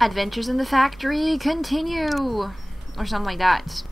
Adventures in the factory continue! Or something like that.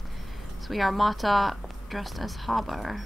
So we are Mata dressed as Haber.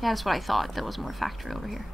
Yeah, that's what I thought. There was more factory over here.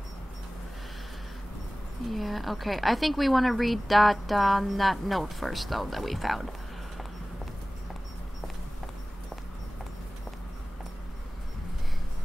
Yeah, okay. I think we want to read that, uh, that note first, though, that we found.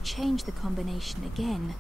Change the combination again.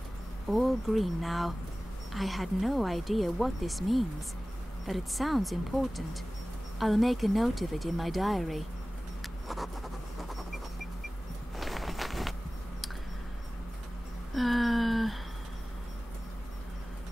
All green now. I had no idea what this means, but it sounds important. I'll make a note of it in my diary. Uh,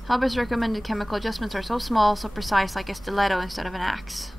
Haber's recommended chemical adjustments are so small, so precise, like a stiletto instead of an axe.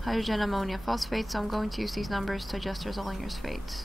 Hydrogen ammonia phosphate, so I'm going to use these numbers to adjust Zollinger's fate.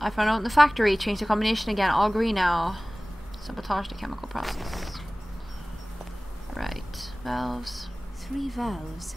I found out in the factory, change the combination again, all green now. Sabotage the chemical process. Right, valves. Three valves.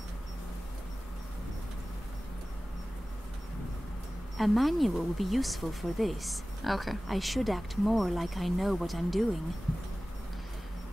A manual will be useful for this. Okay. I should act more like I know what I'm doing.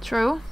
True.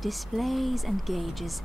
Displays and gauges.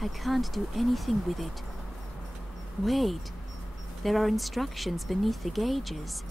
I can't do anything with it. Wait. There are instructions beneath the gauges.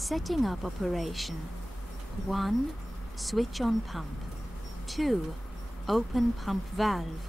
Setting up operation. 1. Switch on pump. 2. Open pump valve.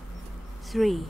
3.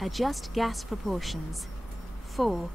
Adjust gas proportions. 4.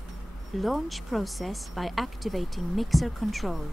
Launch process by activating mixer control.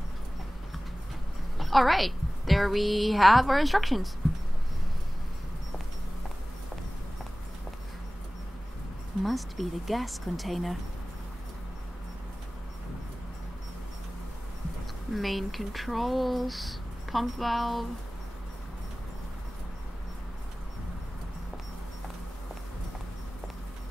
Alright, there we have our instructions. Must be the gas container. Main controls, pump valve.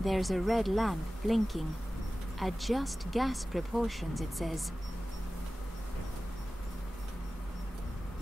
There's a red lamp blinking. Adjust gas proportions, it says.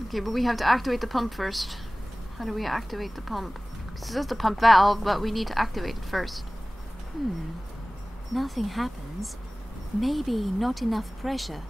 Okay, but we have to activate the pump first. How do we activate the pump? This is the pump valve, but we need to activate it first. Hmm. Nothing happens. Maybe not enough pressure.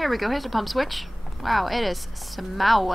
Here we go. Here's the pump switch. Wow, it is small.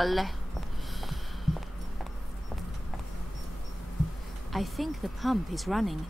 I think the pump is running.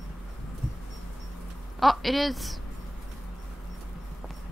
Oh, it is.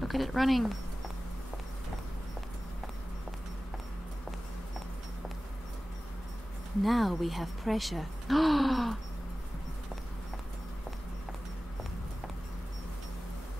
Look at it running. Now we have pressure.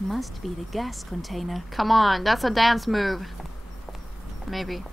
Must be the gas container. Come on, that's a dance move. Maybe.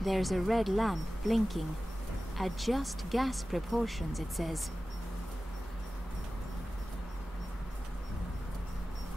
There's a red lamp blinking. Adjust gas proportions, it says.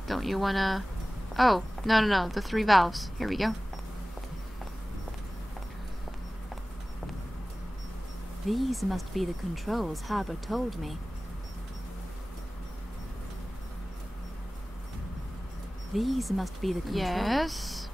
Don't you wanna... Oh, no, no, no. The three valves. Here we go. These must be the controls Haber told me. These must be the controls. Yes.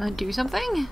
Uh, do something?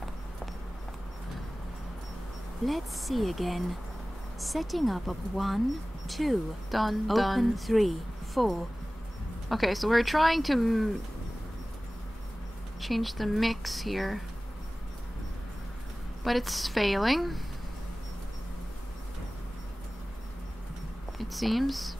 Let's see again. Setting up of one, two, Done, open done. three, four. Okay, so we're trying to m- change the mix here. But it's failing. It seems.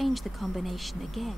Change the combination again.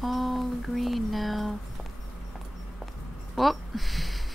All green now. Whoop.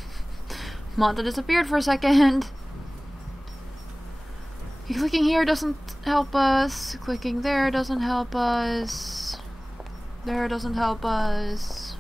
Mata disappeared for a second. Clicking here doesn't help us. Clicking there doesn't help us. There doesn't help us.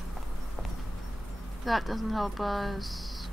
That doesn't help us.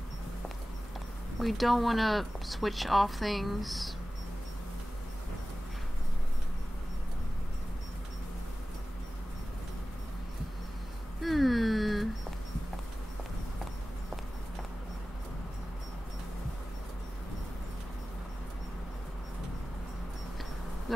We don't want to switch off things.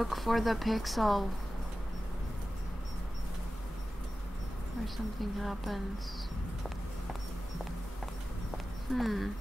Look for the pixel. Or something happens. Hmm.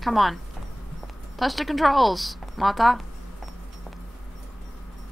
Come on. Touch the controls, Mata.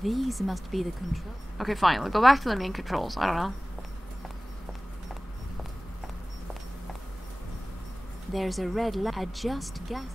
These must be the controls. Okay, fine. We'll go back to the main controls. I don't know. There's a red light. Adjust gas.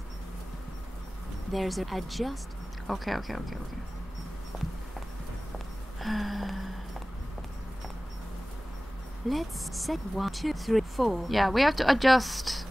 There's a adjust. Okay, okay, okay, okay. Let's set one, two, three, four. Yeah, we have to adjust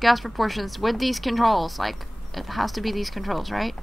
gas proportions with these controls. Like, it has to be these controls, right?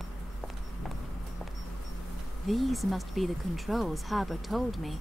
These must be the controls Haber told me.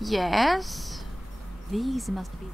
Yes. These must be.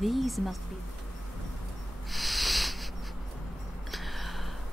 These must be.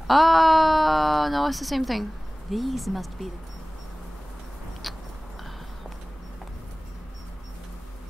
Uh, no, it's the same thing. These must be the.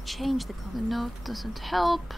Change the The note doesn't help.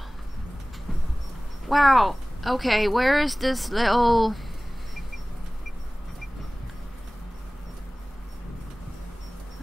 Wow. Okay, where is this little...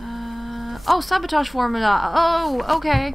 Uh, oh, sabotage formula. Oh, okay.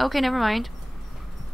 Okay, never mind.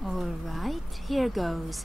All right, here goes.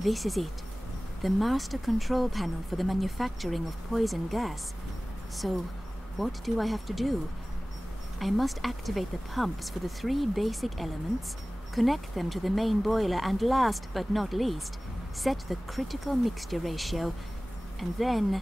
This is it. The master control panel for the manufacturing of poison gas. So, what do I have to do? I must activate the pumps for the three basic elements, connect them to the main boiler, and last but not least, set the critical mixture ratio. And then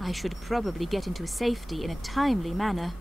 I should probably get into safety in a timely manner.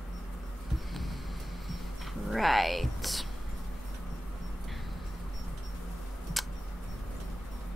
Right.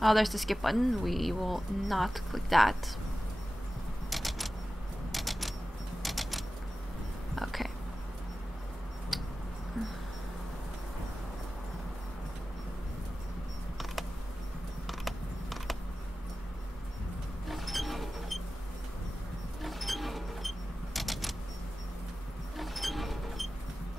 Oh, there's the skip button. We will not click that. Okay.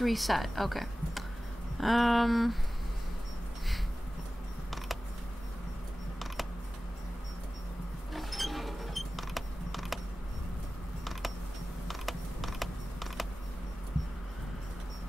Reset. Okay. Um.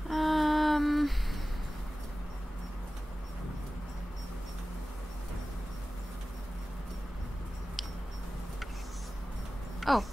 Um. Oh.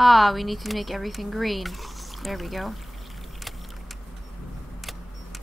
Ah, we need to make everything green. There we go.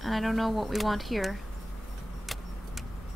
And I don't know what we want here.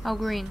Oh, green.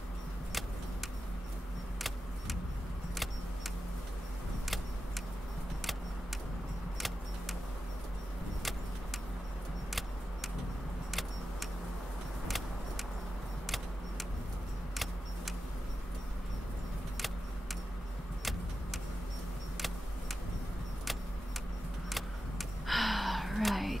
right.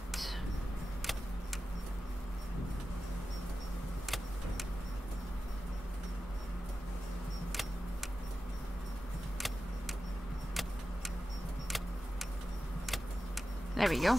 There we go.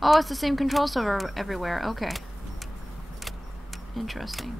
Oh, it's the same control server everywhere. Okay. Interesting.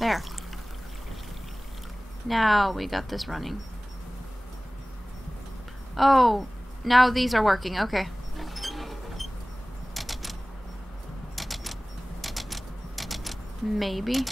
There. Now we got this running. Oh, now these are working. Okay. Maybe.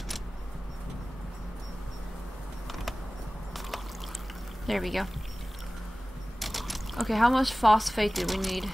There we go. Okay, how much phosphate do we need?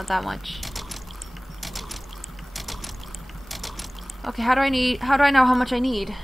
Not that much. Okay, how do I need how do I know how much I need?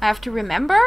I have to remember?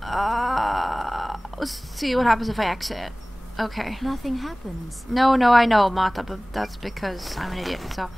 Uh let's see what happens if I exit. Okay. Nothing happens. No, no, I know, Mata, but that's because I'm an idiot, so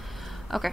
okay.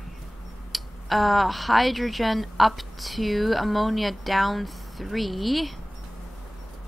Uh hydrogen up to ammonia down three.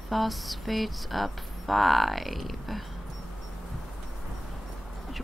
Phosphates up five.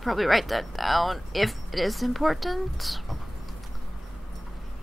Probably write that down if it is important.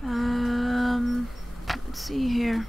Um, let's see here.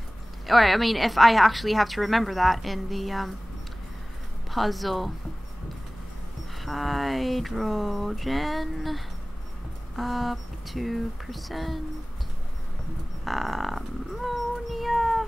Or I mean, if I actually have to remember that in the um, puzzle. Hydrogen up two percent. Ammonia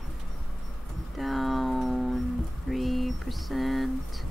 down three percent.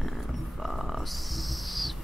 And phosphates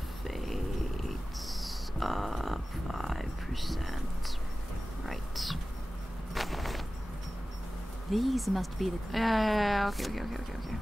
up five percent. Right. These must be the. Yeah, yeah, yeah, okay, okay, okay, okay, okay.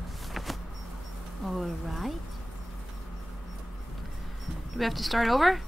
All right. Do we have to start over?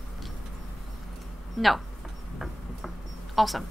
No. Awesome.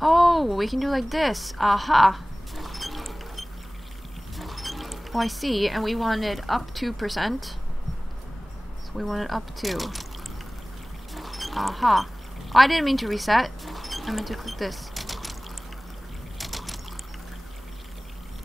Oh, we can do like this. Aha. Oh, I see. And we wanted up 2%. So we wanted up 2. Aha. Oh, I didn't mean to reset. I meant to click this.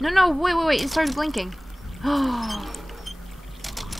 No, no, wait, wait, wait. It started blinking.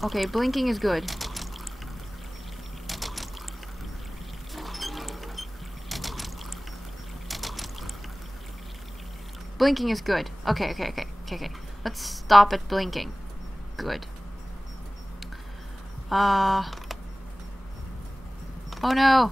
okay, blinking is good. Blinking is good. Okay, okay, okay, okay, okay. Let's stop it blinking. Good. Uh. Oh no.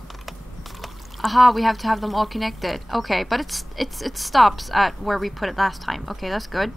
Aha, we have to have them all connected. Okay, but it's it's it stops at where we put it last time. Okay, that's good.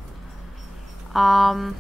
Um.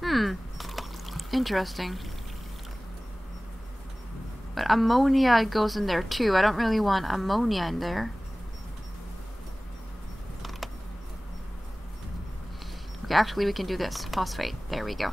Hmm. Interesting. But ammonia goes in there too. I don't really want ammonia in there. Actually we can do this. Phosphate. There we go.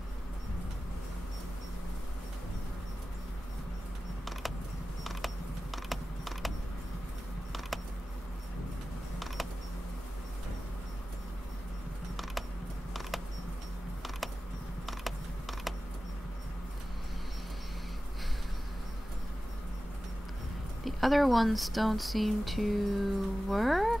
The other ones don't seem to work.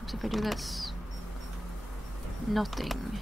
What if I do this? Nothing.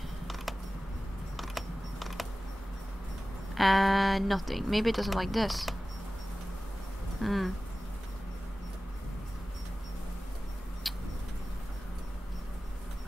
And nothing. Maybe it doesn't like this. Hmm.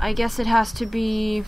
I guess it has to be...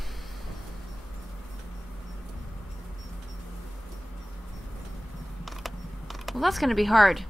Well, that's gonna be hard.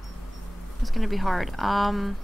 That's gonna be hard. Um,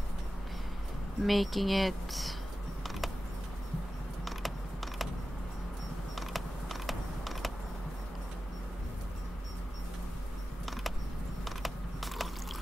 making it.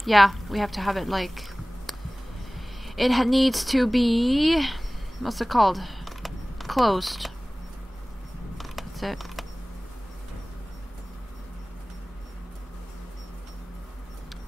Yeah, we have to have it like. It needs to be. What's it called? Closed. That's it.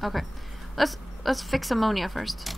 Okay. Let's let's fix ammonia first.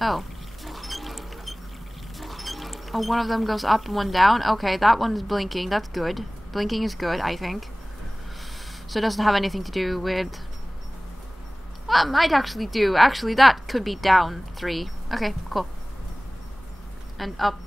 Oh. Oh, one of them goes up and one down. Okay, that one's blinking. That's good. Blinking is good, I think. So it doesn't have anything to do with... Well, it might actually do. Actually, that could be down three. Okay, cool. And up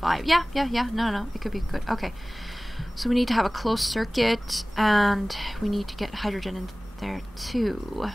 five. Yeah, yeah, yeah. No, no, it could be good. Okay. So we need to have a closed circuit and we need to get hydrogen in there too.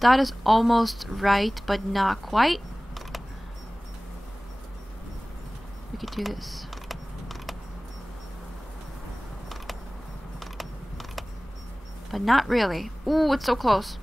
That is almost right, but not quite. We could do this. But not really. Ooh, it's so close.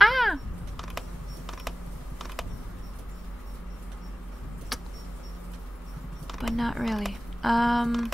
Ah! But not really. Um...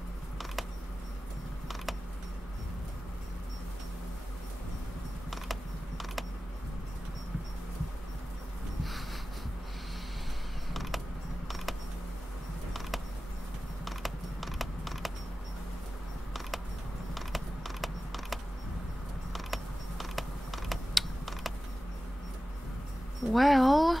Well,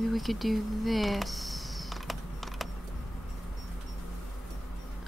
maybe we could do this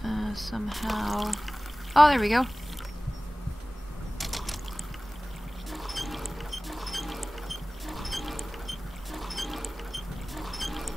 uh, somehow. Oh, there we go.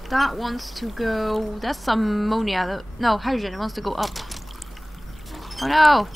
That wants to go. That's ammonia. No, hydrogen. It wants to go up. Oh no!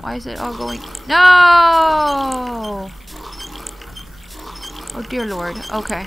Why is it all going? No! Oh dear lord. Okay.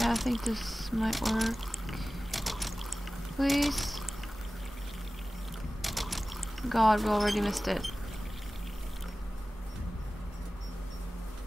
Yeah, I think this might work. Please? God, we already missed it.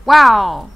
Wow!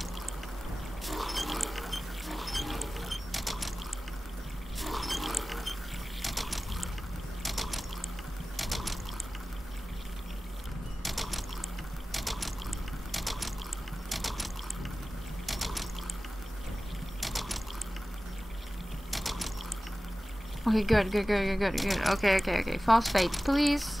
Okay, good, good, good, good, good, good. Okay, okay, okay. Phosphate, please.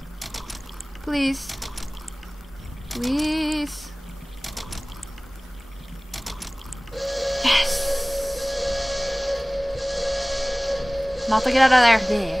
Please. Please. Yes! Martha, get out of there. There.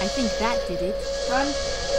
I think that did it. Run.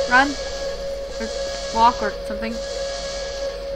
Run. Or walk or something.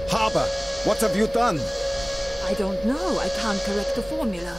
Haber, what have you done? I don't know. I can't correct the formula.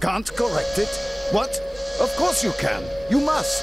Can't correct it? What? Of course you can. You must.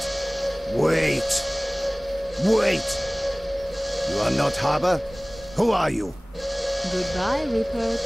Wait. Wait. You are not Haber? Who are you? Goodbye, Rupert.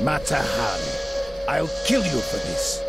Matahari. I'll kill you for this.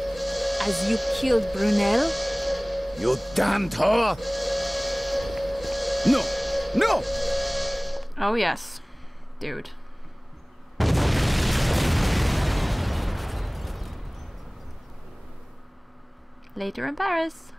As you killed Brunel? You damned whore! No! No! Oh, yes. Dude. Later in Paris.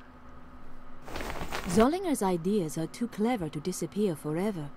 Zollinger's ideas are too clever to disappear forever.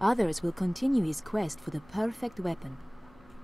Others will continue his quest for the perfect weapon.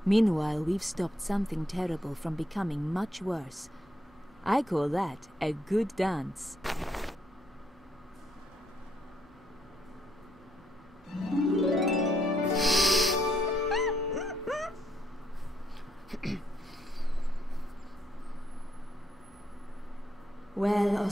Meanwhile, we've stopped something terrible from becoming much worse. I call that a good dance.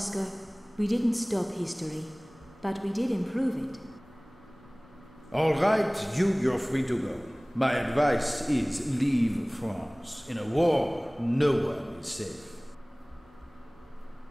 Oscar, we didn't stop history, but we did improve it. All right, you, you're free to go. My advice is leave France. In a war, no one is safe.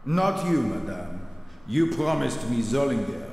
Not you, madame. You promised me Zollinger.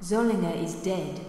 Zollinger is dead.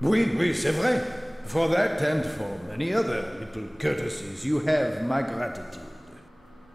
Oui, oui, c'est vrai. For that and for many other little courtesies, you have my gratitude.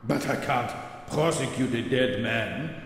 But I can't prosecute a dead man.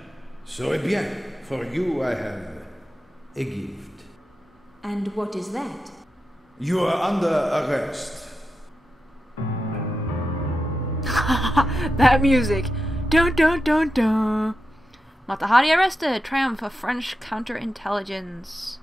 So, eh bien, for you I have a gift. And what is that? You are under arrest. that music. Dun dun dun dun. Matahari arrested. Triumph of French counterintelligence.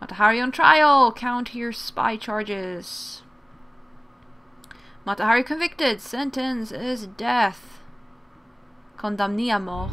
Matahari on trial. Count here spy charges. Matahari convicted. Sentence is death. Condamné à mort.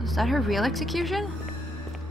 Was that her real execution?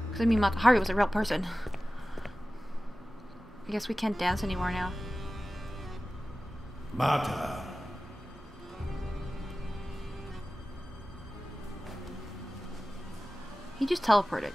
Because I mean, Matahari was a real person. I guess we can't dance anymore now. Marta. He just teleported.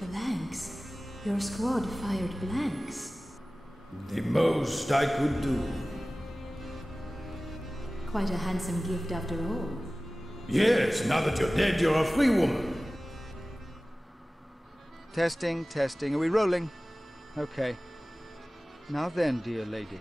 Blanks? Your squad fired blanks. The most I could do. Quite a handsome gift after all. Yes, now that you're dead, you're a free woman. Testing, testing. Are we rolling? Okay. Now then, dear lady,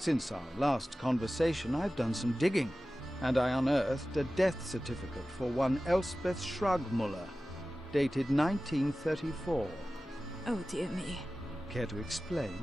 since our last conversation, I've done some digging, and I unearthed a death certificate for one Elspeth Schragmuller, dated 1934. Oh dear me. Care to explain?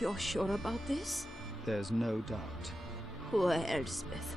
You're sure about this? There's no doubt. Poor Elspeth.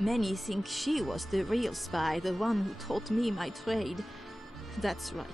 Many think she was the real spy, the one who taught me my trade. That's right.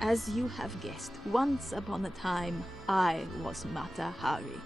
As you have guessed, once upon a time, I was Mata Hari.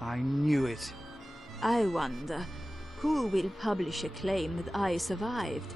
I knew it. I wonder, who will publish a claim that I survived?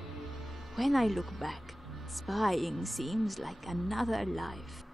When I look back, spying seems like another life.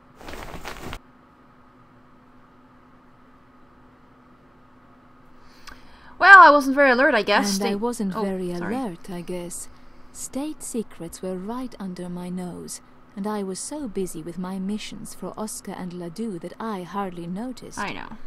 Well, I wasn't very alert, I guess. And They- I wasn't Oh, very sorry. alert, I guess. State secrets were right under my nose, and I was so busy with my missions for Oscar and Ladoux that I hardly noticed. I know.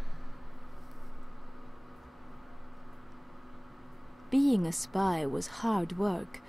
Being a spy was hard work.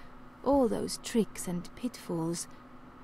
All those tricks and pitfalls.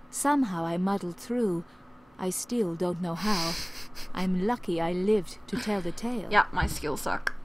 Somehow I muddled through. I still don't know how. I'm lucky I lived to tell the tale. Yeah, my skills suck.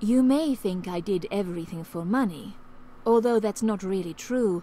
You may think I did everything for money, although that's not really true.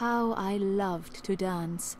How I loved to dance.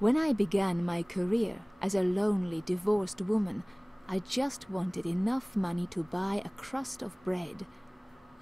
When I began my career as a lonely divorced woman, I just wanted enough money to buy a crust of bread.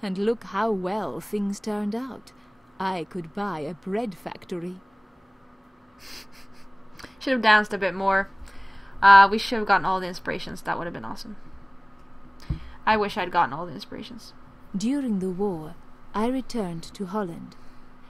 And look how well things turned out. I could buy a bread factory. Should have danced a bit more. Uh, we should have gotten all the inspirations. That would have been awesome. I wish I'd gotten all the inspirations. During the war, I returned to Holland.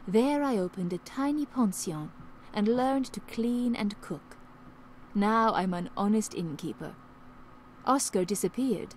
There I opened a tiny pension and learned to clean and cook. Now I'm an honest innkeeper. Oscar disappeared,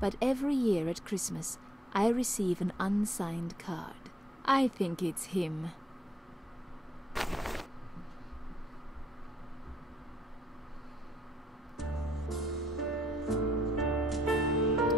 but every year at Christmas I receive an unsigned card. I think it's him.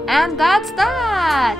And that's that!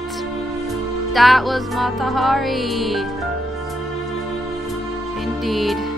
That was Matahari. Indeed.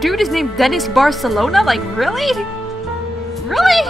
Dude is named Dennis Barcelona? Like, really? Really?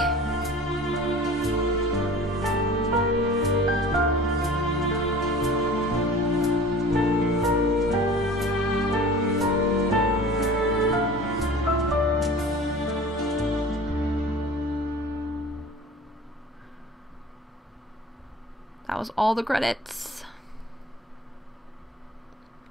That was all the credits.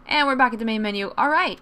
And we're back at the main menu. Alright.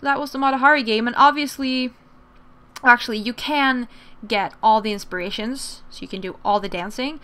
So that was the Matahari game, and obviously, actually, you can get all the inspirations, so you can do all the dancing.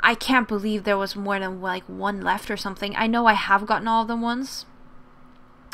I can't believe there was more than like one left or something. I know I have gotten all of them once.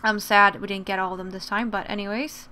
I'm sad we didn't get all of them this time, but anyways,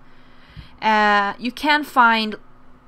uh, you can find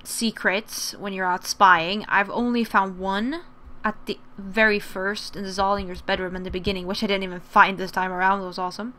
secrets when you're out spying. I've only found one at the very first in the Zollinger's bedroom in the beginning, which I didn't even find this time around. It was awesome.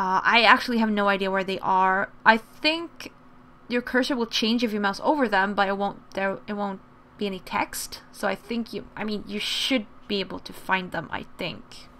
Uh, I actually have no idea where they are. I think your cursor will change if you mouse over them, but it won't. There, it won't be any text. So I think you. I mean, you should be able to find them. I think.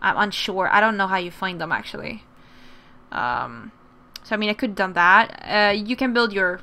I'm unsure. I don't know how you find them actually. Um, so I mean, I could have done that. Uh, you can build your,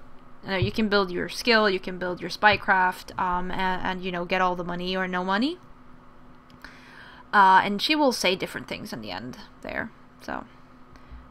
uh, you can build your skill. You can build your spycraft, um, and, and you know get all the money or no money. Uh, and she will say different things in the end there. So,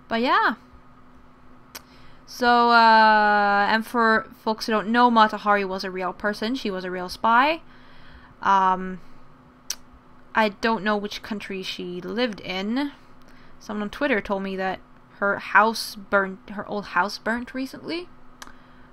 but yeah. So, uh, and for folks who don't know, Mata Hari was a real person. She was a real spy. Um, I don't know which country she lived in. Someone on Twitter told me that her house burnt, her old house burnt recently,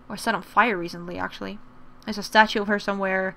or set on fire recently. Actually, there's a statue of her somewhere.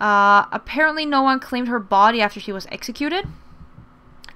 Uh, apparently, no one claimed her body after she was executed,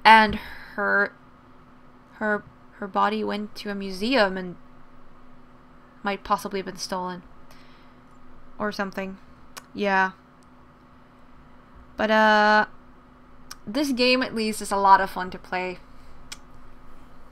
and her her her body went to a museum and might possibly have been stolen or something. Yeah. But uh this game at least is a lot of fun to play.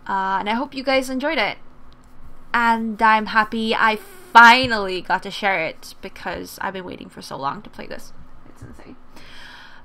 Uh, and I hope you guys enjoyed it. And I'm happy I finally got to share it because I've been waiting for so long to play this. It's insane.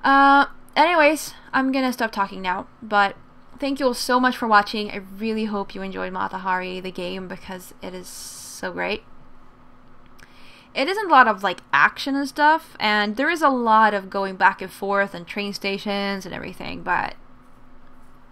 Uh, anyways, I'm gonna stop talking now, but thank you all so much for watching. I really hope you enjoyed Mata Hari, the game, because it is so great. It isn't a lot of like action and stuff, and there is a lot of going back and forth and train stations and everything, but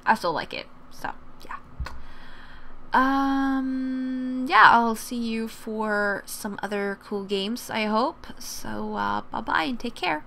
I still like it. So yeah. Um yeah, I'll see you for some other cool games, I hope. So uh bye bye and take care.